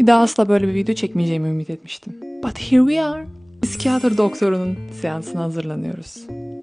Bir daha asla böyle bir video çekmeyeceğimi ümit etmiştim. But here we are. Psikiyatr doktorunun seansına hazırlanıyoruz.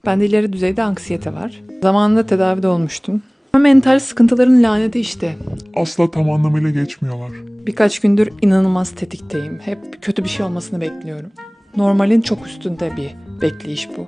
Bende ileri düzeyde anksiyete var. Zamanında tedavide olmuştum. Ama mental sıkıntıların laneti işte. Asla tam anlamıyla geçmiyorlar. Birkaç gündür inanılmaz tetikteyim. Hep kötü bir şey olmasını bekliyorum. Normalin çok üstünde bir bekleyiş bu.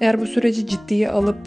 Eğer bu süreci ciddiye alıp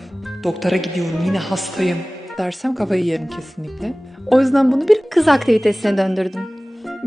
doktora gidiyorum yine hastayım dersem kafayı yerim kesinlikle. O yüzden bunu bir Kız aktivitesine döndürdüm.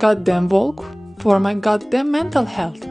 goddamn walk for my goddamn mental health.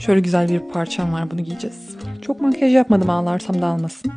Şöyle güzel bir parçam var bunu giyeceğiz. Çok makyaj yapmadım ağlarsam da almasın.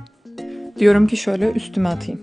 Diyorum ki şöyle üstüme atayım.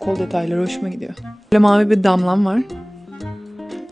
Kol detayları hoşuma gidiyor. Böyle mavi bir damlam var.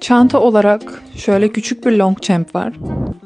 Çanta olarak şöyle küçük bir long champ var.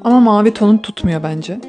Ama mavi tonun tutmuyor bence.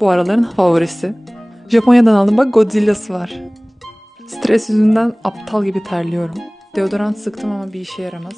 Bu araların favorisi. Japonya'dan aldım bak Godzilla'sı var. Stres yüzünden aptal gibi terliyorum. Deodorant sıktım ama bir işe yaramaz.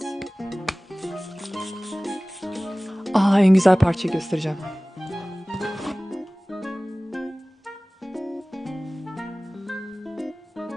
Aa en güzel parçayı göstereceğim.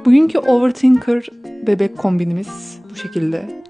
Bugünkü Overthinker bebek kombinimiz bu şekilde.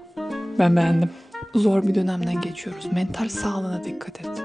Ben beğendim. Zor bir dönemden geçiyoruz. Mental sağlığına dikkat et.